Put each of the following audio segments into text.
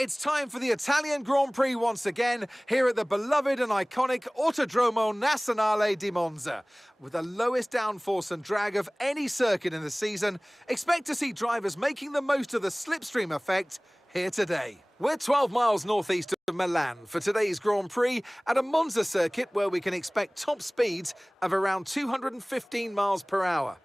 It's time for the Italian Grand Prix once again here at the beloved and iconic Autodromo Nazionale di Monza. With the lowest downforce and drag of any circuit in the season, expect to see drivers making the most of the slipstream effect here today. We're 12 miles northeast of Milan for today's Grand Prix at a Monza circuit where we can expect top speeds of around 215 miles per hour.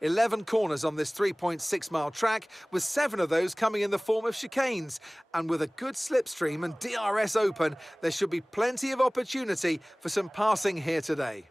11 corners on this 3.6 mile track, with seven of those coming in the form of chicanes. And with a good slipstream and DRS open, there should be plenty of opportunity for some passing here today.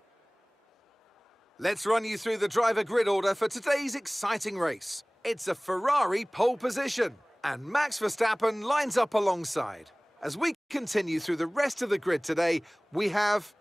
Let's run you through the driver grid order for today's exciting race. It's a Ferrari pole position, and Max Verstappen lines up alongside. As we continue through the rest of the grid today, we have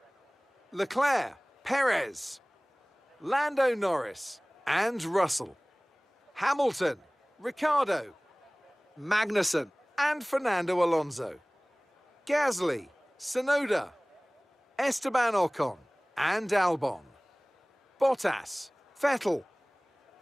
Leclerc, Perez, Lando Norris, and Russell. Hamilton, Ricciardo, Magnussen, and Fernando Alonso. Gasly, Tsunoda, Esteban Ocon, and Albon. Bottas, Vettel,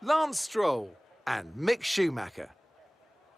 Lance Stroll, and Mick Schumacher.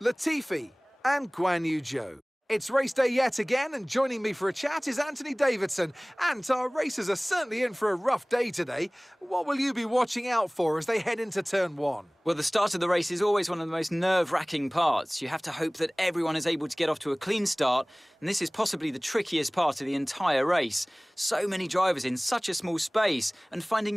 Latifi, and Guan Yu Zhou. It's race day yet again, and joining me for a chat is Anthony Davidson. And our racers are certainly in for a rough day today. What will you be watching out for as they head into turn one? Well, the start of the race is always one of the most nerve-wracking parts. You have to hope that everyone is able to get off to a clean start, and this is possibly the trickiest part of the entire race. So many drivers in such a small space, and finding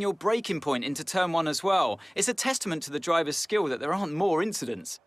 your braking point into turn one as well. It's a testament to the driver's skill that there aren't more incidents.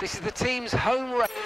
This is the team's home race.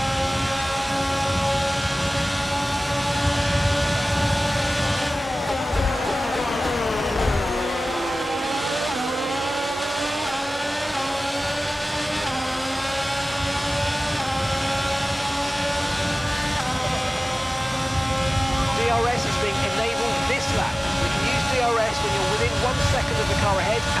being enabled this lap. With can use DRS when you're within one second of the car ahead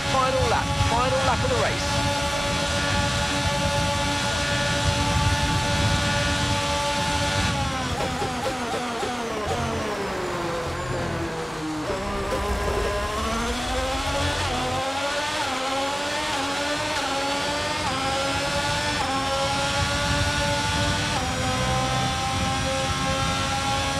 final lap, final lap of the race.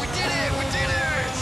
we did it! We did it!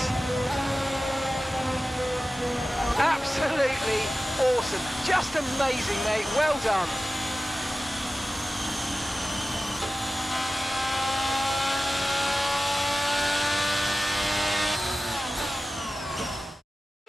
Absolutely awesome. Just amazing, mate. Well done.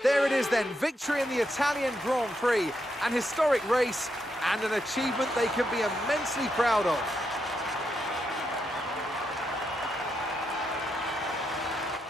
There it is then, victory in the Italian Grand Prix, an historic race and an achievement they can be immensely proud of.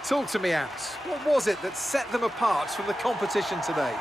Talk to me, Ant. What was it that set them apart from the competition today?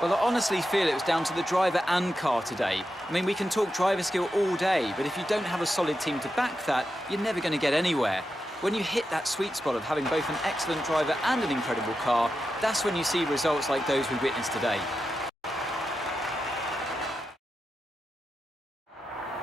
Well, I honestly feel it was down to the driver and car today. I mean, we can talk driver skill all day, but if you don't have a solid team to back that, you're never going to get anywhere. When you hit that sweet spot of having both an excellent driver and an incredible car, that's when you see results like those we witnessed today.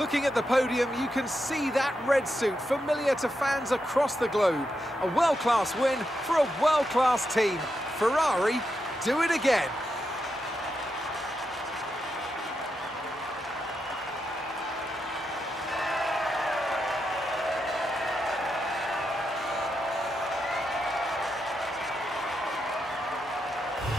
Looking at the podium, you can see that red suit familiar to fans across the globe. A world-class win for a world-class team. Ferrari do it again.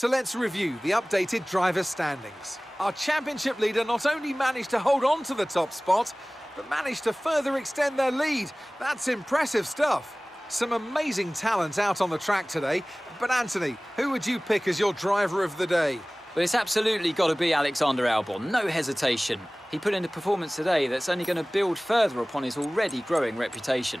So let's review the updated driver standings. Our championship leader not only managed to hold on to the top spot, but managed to further extend their lead. That's impressive stuff. Some amazing talent out on the track today. But Anthony, who would you pick as your driver of the day? But it's absolutely got to be Alexander Albon, no hesitation. He put in a performance today that's only going to build further upon his already growing reputation.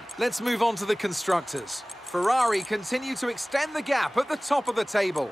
Let's move on to the constructors. Ferrari continue to extend the gap at the top of the table.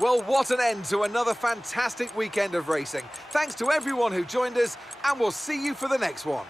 Well, what an end to another fantastic weekend of racing. Thanks to everyone who joined us, and we'll see you for the next one.